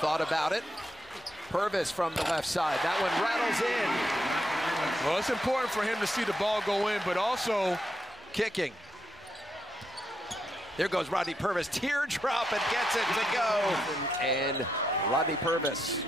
thought about it. Purvis from the left side. That one rattles in. Well, it's important for him to see the ball go in, but also kicking. There goes Rodney Purvis. Teardrop and gets it to go. And Rodney Purvis.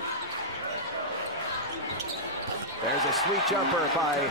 There's a sweet jumper by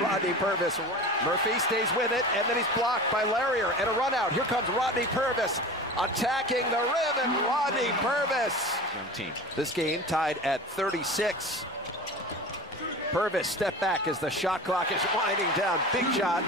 Rodney Purvis. Murphy stays with it, and then he's blocked by Larrier. And a run out. Here comes Rodney Purvis attacking the rim, and Rodney Purvis. Team. This game tied at 36. Purvis step back as the shot clock is winding down. Big shot.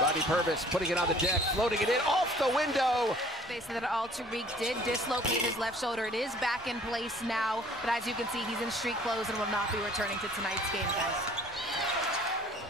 Rodney Purvis putting it on the deck, floating it in off the window. Facing that Alterique did dislocate his left shoulder. It is back in place now, but as you can see, he's in street clothes and will not be returning to tonight's game, guys.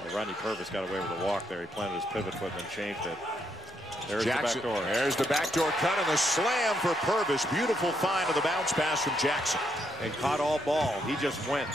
Well, Rodney Purvis got away with a walk there. He planted his pivot foot and then changed it. There's Jackson, the back door. There's the backdoor cut and the slam for Purvis. Beautiful find of the bounce pass from Jackson. And caught all ball. He just went.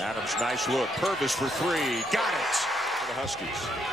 Adams, nice look. Purvis for three. Got it for the Huskies.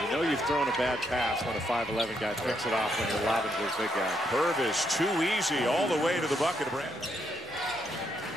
You know you've thrown a bad pass when a 5'11 guy picks it off when you're lobbing to a big guy. Purvis too easy all the way to the bucket. Brand.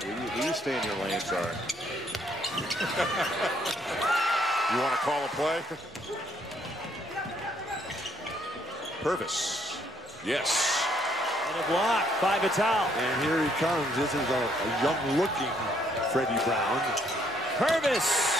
Will you, will you stay in your lane, sorry? you want to call a play? Purvis. Yes. And a block by Vital. And here he comes. This is a, a young-looking Freddie Brown. Purvis.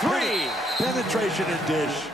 Three. Penetration and dish.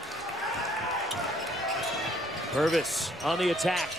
Purvis on the attack.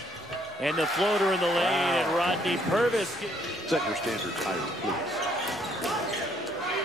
And the floater in the lane. Wow. And Rodney Purvis. Set your standards higher, please.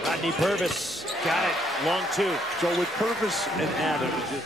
Rodney Purvis got it. Long two. So with Purvis and Adams,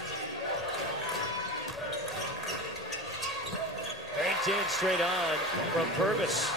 Banked in straight on from Purvis.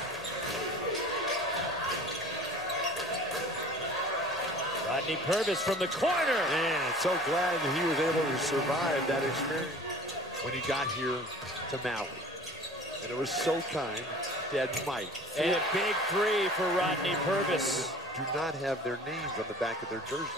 Rodney Purvis from the corner. Man, so glad that he was able to survive that experience when he got here to Maui. And it was so kind. Dad Mike. And a big three for Rodney Purvis. Do not have their names on the back of their jerseys.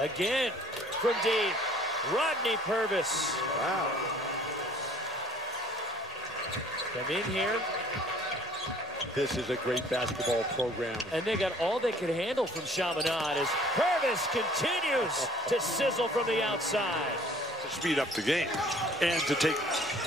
Again from deep. Rodney Purvis. Wow. Come in here. This is a great basketball program. And they got all they could handle from Chaminade as Purvis continues to sizzle from the outside. To speed up the game and to take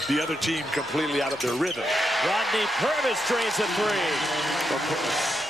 the other team completely out of their rhythm. Rodney Purvis drains a three.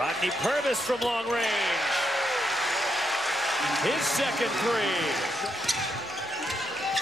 Rodney Purvis from long range. His second three.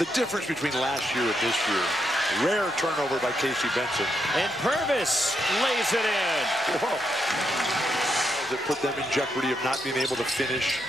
The difference between last year and this year, rare turnover by Casey Benson. And Purvis lays it in. Whoa. Does it put them in jeopardy of not being able to finish?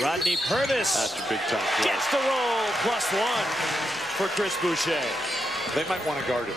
Rodney Purvis. That's a big time play. Gets the roll, plus one for Chris Boucher. They might want to guard him.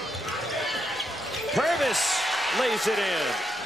Purvis lays it in.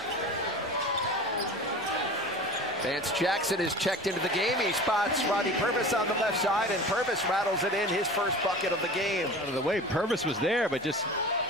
Vance Jackson is checked into the game. He spots Rodney Purvis on the left side, and Purvis rattles it in his first bucket of the game. Out of the way, Purvis was there, but just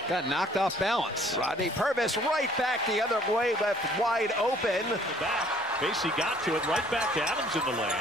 got knocked off balance. Rodney Purvis right back the other way, left wide open. Back. Basie got to it, right back to Adams in the lane.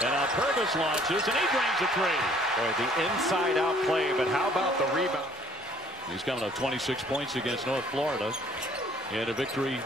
And now Purvis launches, and he drains a three. Boy, the inside-out play, but how about the rebound? He's coming up 26 points against North Florida. And a victory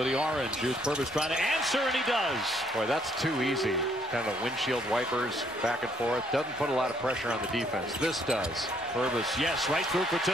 for the Orange. Here's Purvis trying to answer, and he does. Boy, that's too easy. Kind of windshield wipers back and forth. Doesn't put a lot of pressure on the defense. This does. Purvis, yes, right through for two.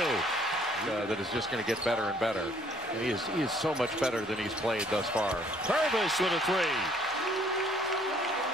Uh, that is just going to get better and better. And he is, he is so much better than he's played thus far. Purvis with a three.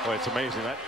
Boy, it's amazing. That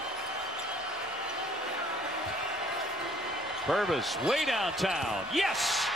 Purvis way downtown. Yes!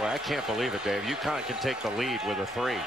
Boy, I can't believe it, Dave. UConn can take the lead with a three.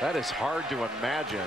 That is hard to imagine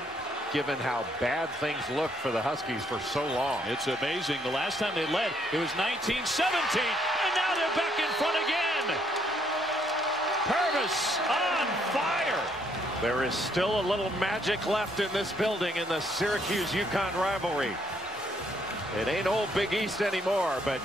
given how bad things looked for the Huskies for so long. It's amazing. The last time they led, it was 1917, and now they're back in front again. Purvis on fire. There is still a little magic left in this building in the Syracuse-UConn rivalry. It ain't old Big East anymore, but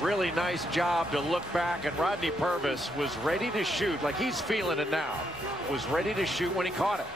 really nice job to look back and Rodney Purvis was ready to shoot like he's feeling it now was ready to shoot when he caught it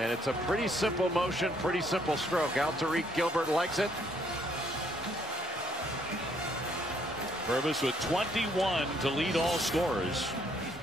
And it's a pretty simple motion, pretty simple stroke. Alterique Gilbert likes it. Purvis with 21 to lead all scorers.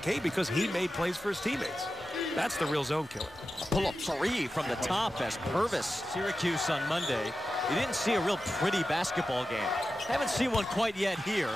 Okay, because he made plays for his teammates. That's the real zone killer. Pull-up three from the top as Purvis. Syracuse on Monday. You didn't see a real pretty basketball game. Haven't seen one quite yet here.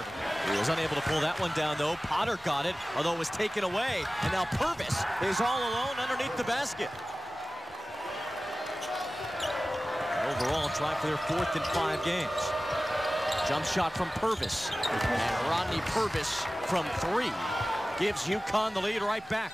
He was unable to pull that one down, though. Potter got it, although it was taken away. And now Purvis is all alone underneath the basket. Overall, trying for their fourth in five games. Jump shot from Purvis. And Rodney Purvis from three gives UConn the lead right back.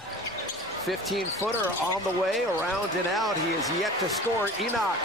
15-footer on the way, around and out. He is yet to score. Enoch.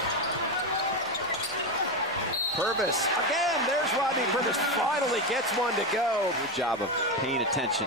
Purvis. Again, there's Rodney Purvis. Finally gets one to go. Good job of paying attention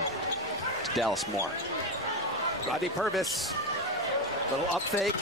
to Dallas Moore. Rodney Purvis. Little up fake.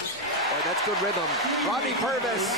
Oh, that's good rhythm. Rodney Purvis,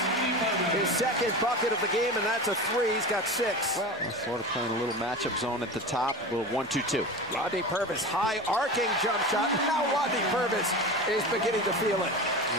his second bucket of the game, and that's a three. He's got six. Well, Florida playing a little matchup zone at the top, a little one-two-two. Rodney Purvis, high arcing jump shot. Now Rodney Purvis is beginning to feel it.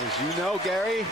As you know, Gary,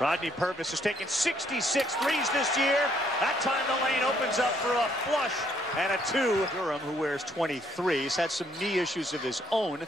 Rodney Purvis has taken 66 threes this year. That time the lane opens up for a flush and a two. Durham, who wears 23, has had some knee issues of his own.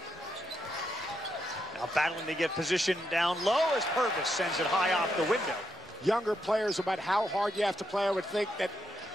Now battling to get position down low as Purvis sends it high off the window. Younger players about how hard you have to play. I would think that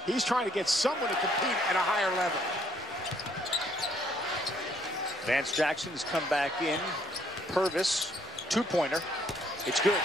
he's trying to get someone to compete at a higher level. Vance Jackson's come back in. Purvis, two-pointer. It's good.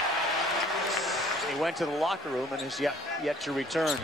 He went to the locker room and is yet, yet to return.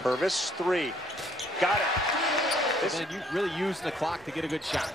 Purvis, three. Got it. This and you really using the clock to get a good shot.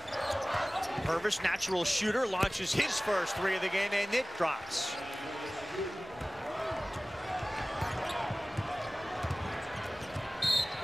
Purvis, natural shooter, launches his first three of the game, and it drops.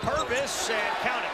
Purvis, and count it.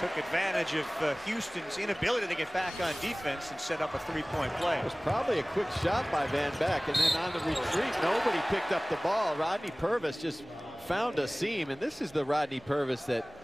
Took advantage of uh, Houston's inability to get back on defense and set up a three-point play. It was probably a quick shot by Van Beck, and then on the retreat, nobody picked up the ball. Rodney Purvis just found a seam, and this is the Rodney Purvis that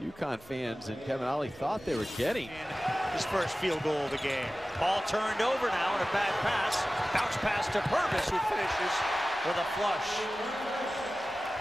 UConn fans and Kevin Ollie thought they were getting. And his first field goal of the game. Ball turned over now and a bad pass. Bounce pass to Purvis, who finishes with a flush.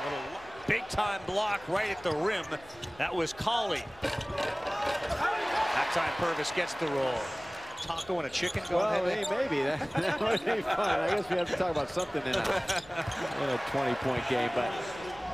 Little big time block right at the rim. That was Colley. That time Purvis gets the roll. Taco and a chicken going well, hey, maybe. That, that would be fun. I guess we have to talk about something in a, in a 20-point game. But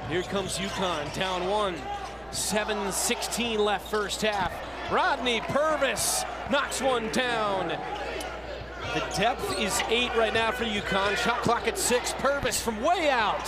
Here comes UConn, down one. 7-16 left first half. Rodney Purvis knocks one down. The depth is eight right now for UConn. Shot clock at six. Purvis from way out.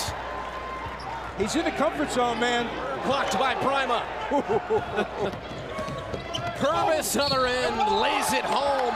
He's in the comfort zone, man. Blocked by Brimah. Purvis, other end, lays it home.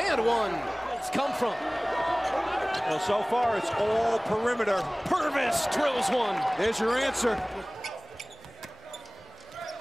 And one. It's come from. Well, so far it's all perimeter. Purvis drills one. There's your answer.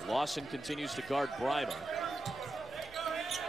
Lawson continues to guard Brimah.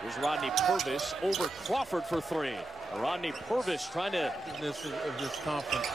Here's Rodney Purvis over Crawford for three. Rodney Purvis trying to... This of this conference.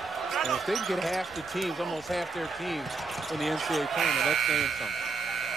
And if they can get half the teams, almost half their teams in the NCAA tournament, that's saying something.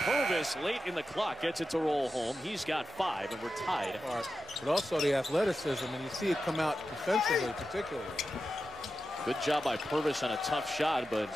Purvis late in the clock gets it to roll home. He's got five, and we're tied. But also the athleticism, and you see it come out defensively, particularly. Good job by Purvis on a tough shot, but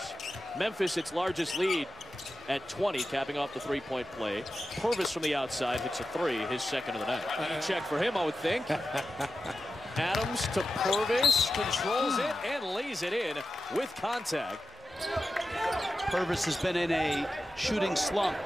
Memphis, its largest lead at 20, capping off the three-point play. Purvis from the outside hits a three, his second of the night. Uh-huh. Check for him, I would think. Adams to Purvis, controls it and lays it in with contact. Purvis has been in a shooting slump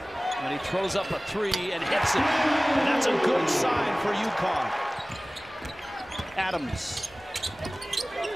when he throws up a three and hits it. And that's a good sign for UConn. Adams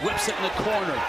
whips it in the corner.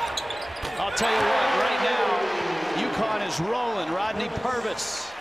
I'll tell you what, right now, UConn is rolling. Rodney Purvis.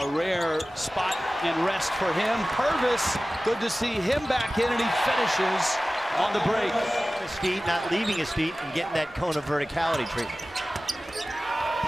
A rare spot and rest for him. Purvis, good to see him back in, and he finishes on the break. His feet, not leaving his feet, and getting that cone of verticality treatment.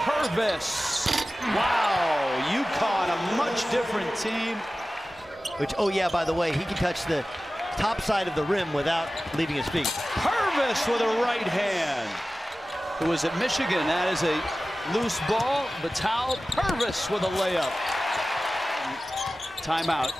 Purvis. Wow, UConn, a much different team. Which, oh yeah, by the way, he can touch the top side of the rim without leaving his feet. Purvis with a right hand. Who was at Michigan. That is a Loose ball. Vital Purvis with a layup. Timeout.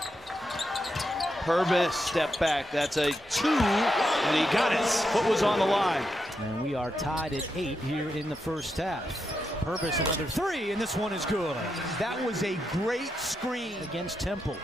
Purvis step back. That's a two, and he got it. Foot was on the line. And we are tied at eight here in the first half. Purvis another three, and this one is good. That was a great screen against Temple.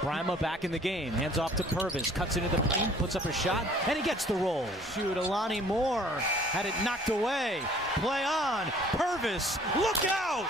Brimah back in the game. Hands off to Purvis. Cuts into the paint, puts up a shot, and he gets the roll. Shoot, Alani Moore had it knocked away. Play on. Purvis, look out!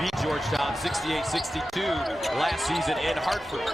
Beat Georgetown 68-62 last season in Hartford.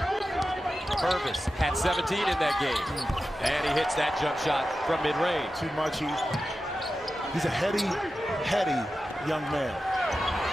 Purvis had 17 in that game. And he hits that jump shot from mid-range. Too much. He, he's a heady, heady young man.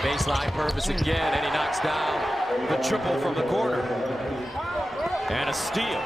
Baseline Purvis again, and he knocks down the triple from the corner. And a steal.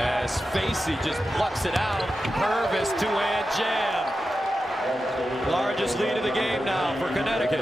As Facey just plucks it out. Purvis two-hand jam. Largest lead of the game now for Connecticut.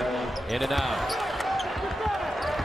In and out.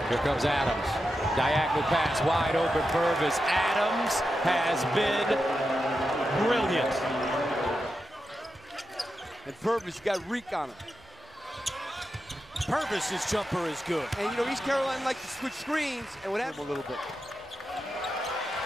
Here comes Adams. Diagonal pass, wide open for Purvis. Adams has been brilliant. And Purvis got reek on him. Purvis's jumper is good. And you know, East Carolina likes to switch screens, and what happened a little bit.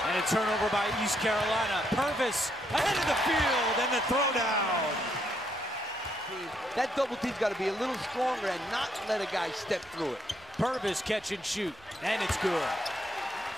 And a turnover by East Carolina. Purvis ahead of the field and the throwdown. That double team's got to be a little stronger and not let a guy step through it. Purvis catch and shoot, and it's good.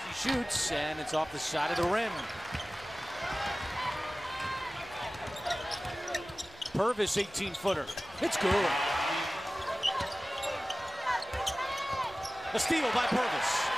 He shoots, and it's off the side of the rim. Purvis 18-footer. It's good. A steal by Purvis.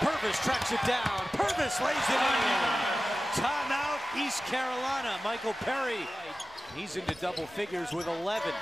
Purvis tracks it down. Purvis lays it in. Timeout, East Carolina. Michael Perry. He's into double figures with 11.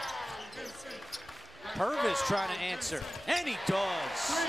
Purvis trying to answer, and he does.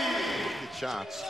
Good shots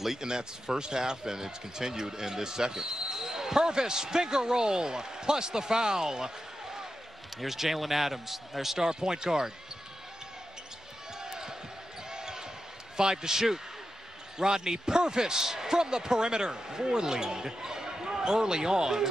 late in that first half, and it's continued in this second. Purvis finger roll plus the foul. Here's Jalen Adams, their star point guard. Five to shoot. Rodney Purvis from the perimeter. Four lead early on.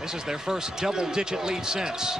This is their first double-digit lead since.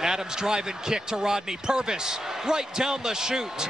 Adams drive and kick to Rodney Purvis. Right down the chute.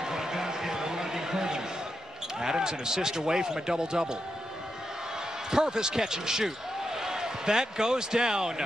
Adams an assist away from a double-double. Purvis catch and shoot. That goes down.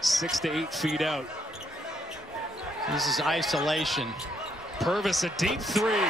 Six to eight feet out. This is isolation. Purvis a deep three.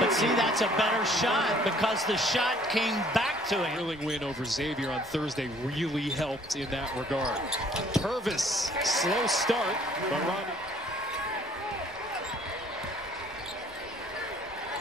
But see, that's a better shot because the shot came back to him. Thrilling win over Xavier on Thursday really helped in that regard. Purvis, slow start, but Rodney.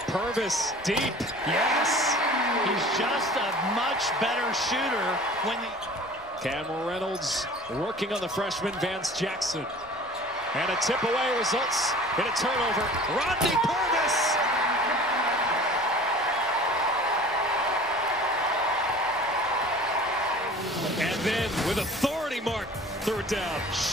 Purvis deep, yes. He's just a much better shooter when the Cam Reynolds working on the freshman Vance Jackson. And a tip away results in a turnover. Rodney Purvis.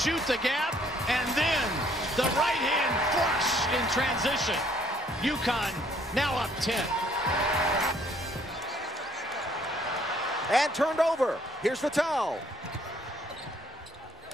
Shoot the gap, and then the right hand flush in transition. UConn now up 10. And turned over. Here's Vital.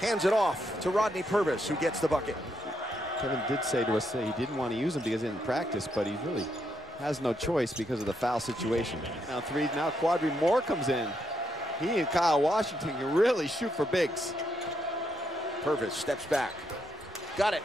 Hands it off to Rodney Purvis, who gets the bucket. Kevin did say to us that he didn't want to use him because he didn't practice, but he really has no choice because of the foul situation. Now three, now Quadri Moore comes in. He and Kyle Washington can really shoot for bigs. Purvis steps back. Got it.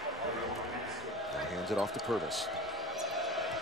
Now hands it off to Purvis.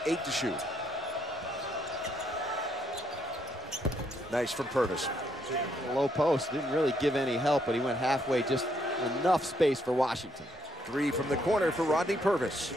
Eight to shoot. Nice from Purvis. Low post, didn't really give any help, but he went halfway, just enough space for Washington. Three from the corner for Rodney Purvis.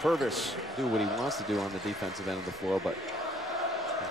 Purvis. Do what he wants to do on the defensive end of the floor, but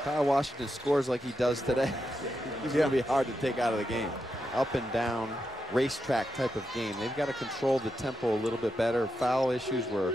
Kyle Washington scores like he does today, he's yeah. going to be hard to take out of the game. Up and down, racetrack type of game. They've got to control the tempo a little bit better. Foul issues were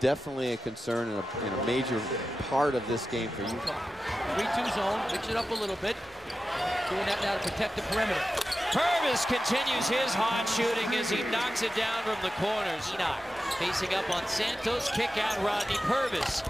definitely a concern and a, and a major part of this game for you. 3-2 zone, mix it up a little bit. Doing that now to protect the perimeter. Purvis continues his hot shooting as he knocks it down from the corners. Enoch facing up on Santos, kick out Rodney Purvis.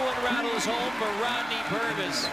One rattles home for Rodney Purvis.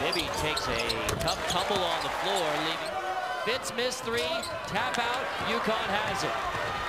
Bibby takes a tough tumble on the floor, leaving Fitz missed three, tap out, UConn has it.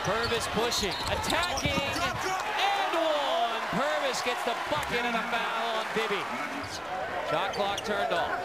Purvis pushing, attacking, and one. Purvis gets the bucket and a foul on Bibby. Shot clock turned off.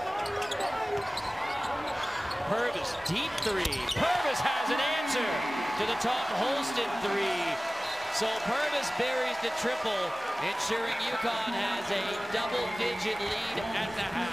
Purvis, deep three. Purvis has an answer to the Tom Holston three. So Purvis buries the triple, ensuring UConn has a double-digit lead at the half.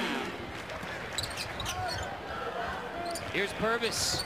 Here's Purvis.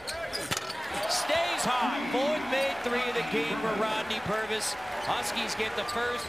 Stays hot. Fourth made three of the game for Rodney Purvis. Huskies get the first.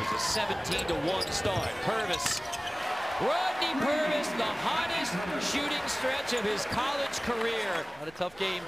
It's a 17 to 1 start. Purvis. Rodney Purvis, the hottest shooting stretch of his college career. Not a tough game.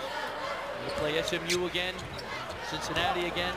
They play SMU again. Cincinnati again.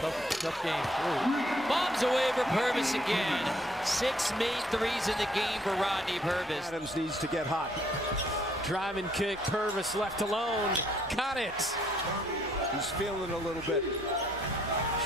Tough, tough game. Ooh. Bombs away for Purvis again. Six made threes in the game for Rodney Purvis. Adams needs to get hot. Driving kick, Purvis left alone. Got it. He's feeling a little bit.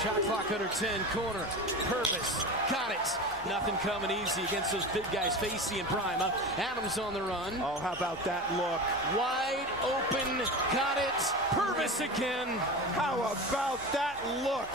Shot clock under 10, corner. Purvis, got it. Nothing coming easy against those big guys, Facey and Brimah. Adams on the run. Oh, how about that look? Wide open, got it. Purvis again. How about that look?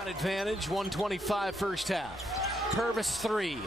On advantage, 125 first half. Purvis three,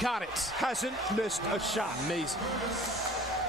got it. Hasn't missed a shot. Amazing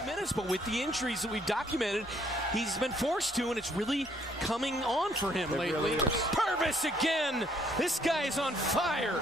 minutes, but with the injuries that we've documented, he's been forced to, and it's really coming on for him it lately. Really Purvis again. This guy is on fire.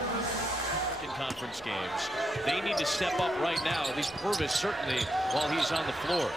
In conference games, they need to step up right now. At least Purvis certainly while he's on the floor.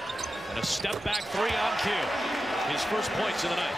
And a step back three on cue. His first points of the night.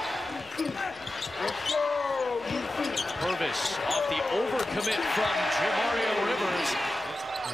Purvis off the overcommit from Jamario Rivers.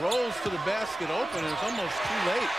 Rolls to the basket open, and it's almost too late.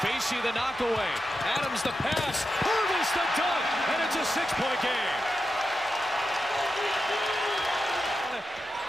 Facey the knockaway. Adams the pass. Purvis the dunk. And it's a six-point game.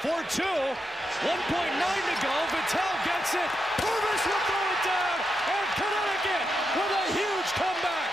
4-2. 1.9 to go. Vitale gets it. Purvis will throw it down. And Connecticut with a huge comeback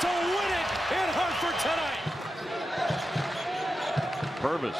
to win it in Hartford tonight. Purvis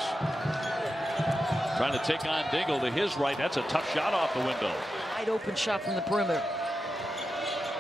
trying to take on Dingle to his right. That's a tough shot off the window. Wide open shot from the perimeter.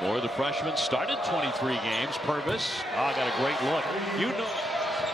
Moore, the freshman, started 23 games. Purvis, ah, oh, got a great look. You know,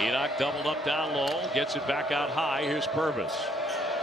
Enoch doubled up down low, gets it back out high. Here's Purvis.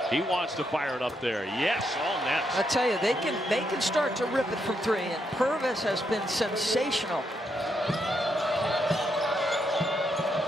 He wants to fire it up there. Yes, all net. I tell you, they can they can start to rip it from three, and Purvis has been sensational.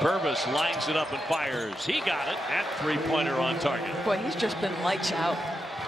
Purvis lines it up and fires. He got it. That three-pointer on target. Boy, he's just been lights out.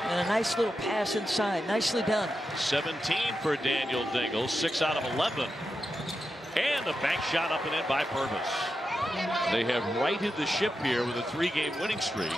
And a nice little pass inside. Nicely done. 17 for Daniel Dingle. 6 out of 11. And a bank shot up and in by Purvis. They have righted the ship here with a three-game winning streak.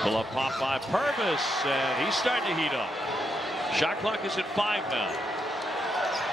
Pull up pop by Purvis, and he's starting to heat up. Shot clock is at five now.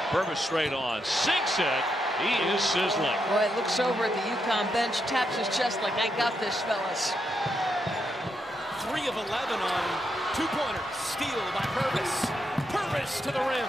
Purvis straight on, sinks it. He is sizzling. Boy, looks over at the UConn bench, taps his chest like, I got this, fellas. Three of 11 on two-pointers. Steal by Purvis. Purvis to the rim.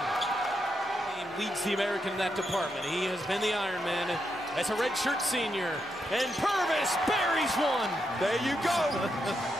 He leads the American in that department. He has been the Iron Man as a redshirt senior. And Purvis buries one. There you go.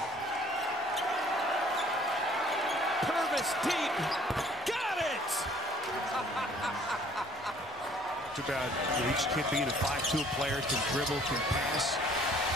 Purvis deep. Got it! It's about each kid being a 5'2 player, can dribble, can pass.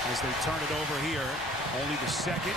As they turn it over here, only the second.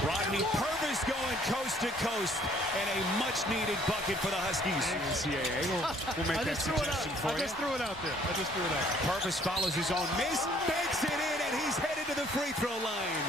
Rodney Purvis going coast to coast, and a much-needed bucket for the Huskies. NCAA will, will make that suggestion for I you. just threw it out there. I just threw it out there. Purvis follows his own miss, banks it in, and he's headed to the free throw line.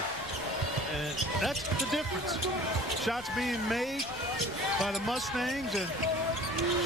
And that's the difference. Shots being made by the Mustangs and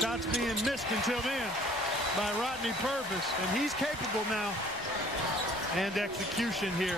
shots being missed until then by Rodney Purvis. And he's capable now. And execution here.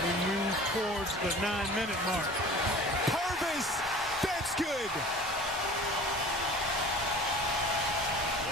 We move towards the nine-minute mark. Purvis, that's good.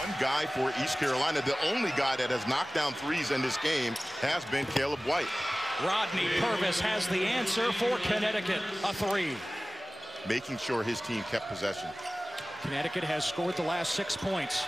One guy for East Carolina, the only guy that has knocked down threes in this game has been Caleb White. Rodney Purvis has the answer for Connecticut. A three. Making sure his team kept possession. Connecticut has scored the last six points.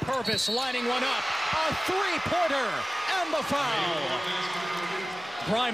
Purvis lining one up. A three-pointer and the foul.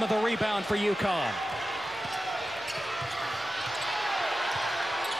of the rebound for UConn.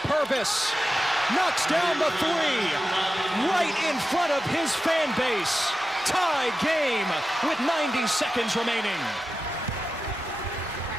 Purvis knocks down the three right in front of his fan base. Tie game with 90 seconds remaining.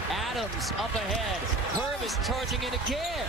Adams up ahead. Purvis charging it again.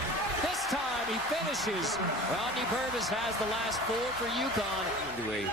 Time he finishes. Rodney Purvis has the last four for UConn. Into a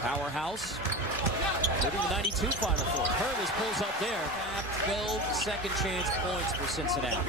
powerhouse. Moving the 92 Final Four. Purvis pulls up there. 12 second chance points for Cincinnati.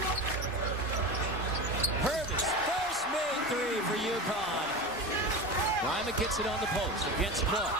Purvis, first made three for UConn. Brimah gets it on the post against Clark.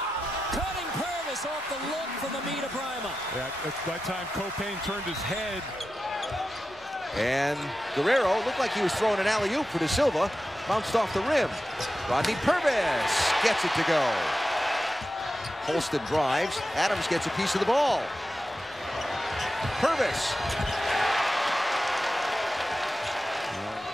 Cutting Purvis off the look from Amida Brimah. Yeah, by the time Copain turned his head, And Guerrero looked like he was throwing an alley-oop for De Silva. Bounced off the rim. Rodney Purvis gets it to go. Holston drives. Adams gets a piece of the ball. Purvis.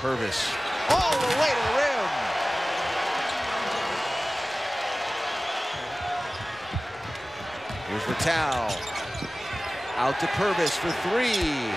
Purvis all the way to the Here's Ratal. Out to Purvis for three.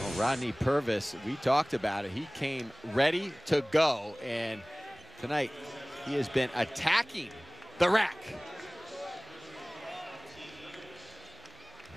Well, Rodney Purvis, we talked about it. He came ready to go, and tonight he has been attacking the rack.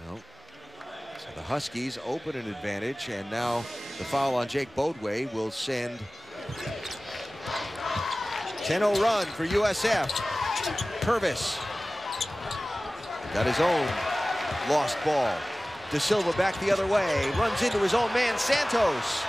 Well, so the Huskies open an advantage, and now the foul on Jake Bodway will send 10-0 run for USF. Purvis got his own lost ball. De Silva back the other way, runs into his own man, Santos.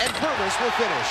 And Purvis will finish.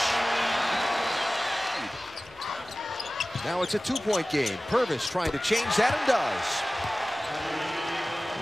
Now it's a two-point game. Purvis trying to change that and does.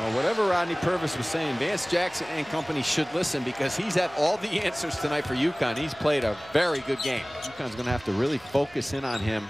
Well, whatever Rodney Purvis was saying, Vance Jackson and company should listen because he's had all the answers tonight for UConn. He's played a very good game. UConn's going to have to really focus in on him,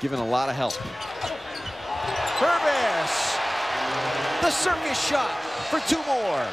giving a lot of help. Purvis! The circus shot for two more.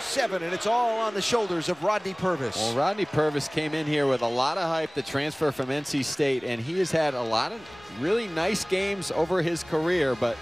Seven, and it's all on the shoulders of Rodney Purvis. Well, Rodney Purvis came in here with a lot of hype, the transfer from NC State, and he has had a lot of really nice games over his career, but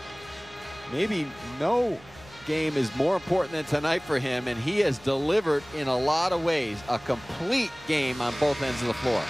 maybe no game is more important than tonight for him, and he has delivered in a lot of ways. A complete game on both ends of the floor.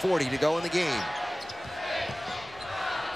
40 to go in the game.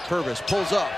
Purvis pulls up.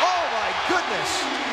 Oh my goodness!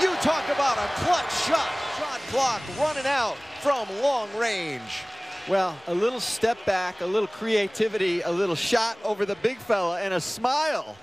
You talk about a clutch shot. Shot clock running out from long range. Well, a little step back, a little creativity, a little shot over the big fella, and a smile.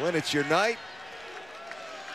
When it's your night,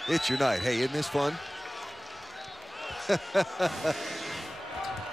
it's your night. Hey, isn't this fun?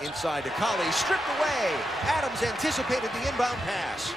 Inside to Colley, stripped away. Adams anticipated the inbound pass.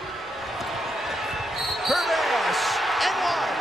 Purvis, and one.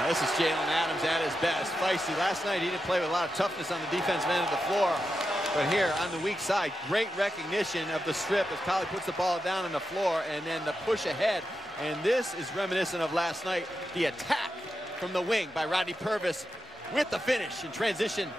Now, this is Jalen Adams at his best. Feisty. Last night, he didn't play with a lot of toughness on the defensive end of the floor. But here on the weak side, great recognition of the strip as Colley puts the ball down on the floor and then the push ahead. And this is reminiscent of last night, the attack from the wing by Rodney Purvis with the finish in transition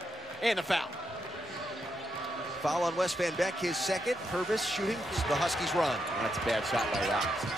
and the foul. Foul on West Van Beck, his second. Purvis shooting the Huskies run. That's a bad shot by Adams.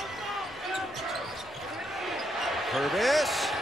Purvis.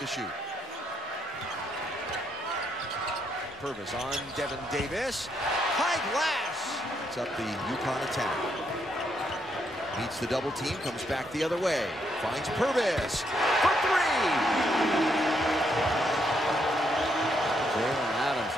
To shoot. Purvis on Devin Davis. High glass. It's up the UConn attack. Meets the double team, comes back the other way. Finds Purvis for three. Jalen Adams.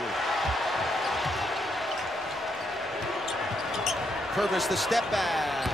Purvis the step back.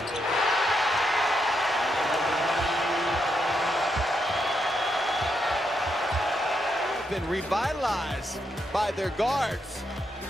been revitalized by their guards.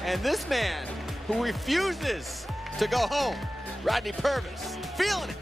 And this man, who refuses to go home, Rodney Purvis, feeling it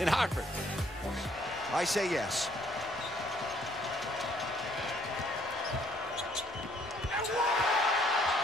in Hartford. I say yes.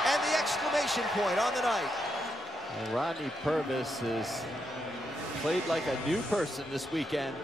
And the exclamation point on the night. And Rodney Purvis has played like a new person this weekend.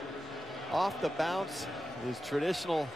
Off the bounce, his traditional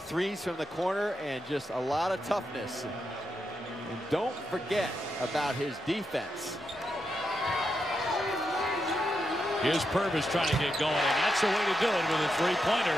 threes from the corner and just a lot of toughness. And don't forget about his defense. Here's Purvis trying to get going, and that's the way to do it with a three-pointer.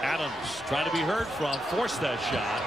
Adams trying to be heard from, forced that shot.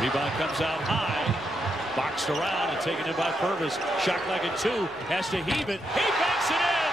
Rebound comes out high, boxed around and taken in by Purvis. Shot like a two, has to heave it. He banks it in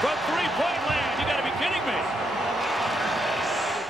from three-point land. You got to be kidding me.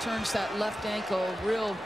Turns that left ankle real,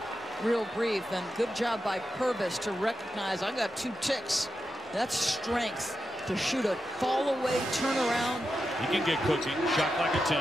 real brief, and good job by Purvis to recognize I got two ticks. That's strength to shoot a fall away turnaround. He can get cooking. Shot like a 10.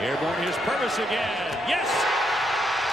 Airborne, here's Purvis again. Yes!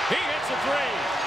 He hits a three.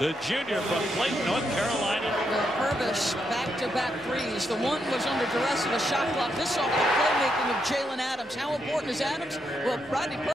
The junior from Clayton, North Carolina. Purvis back-to-back threes. The one was under duress of a shot clock. This off the playmaking of Jalen Adams. How important is Adams? Well, Rodney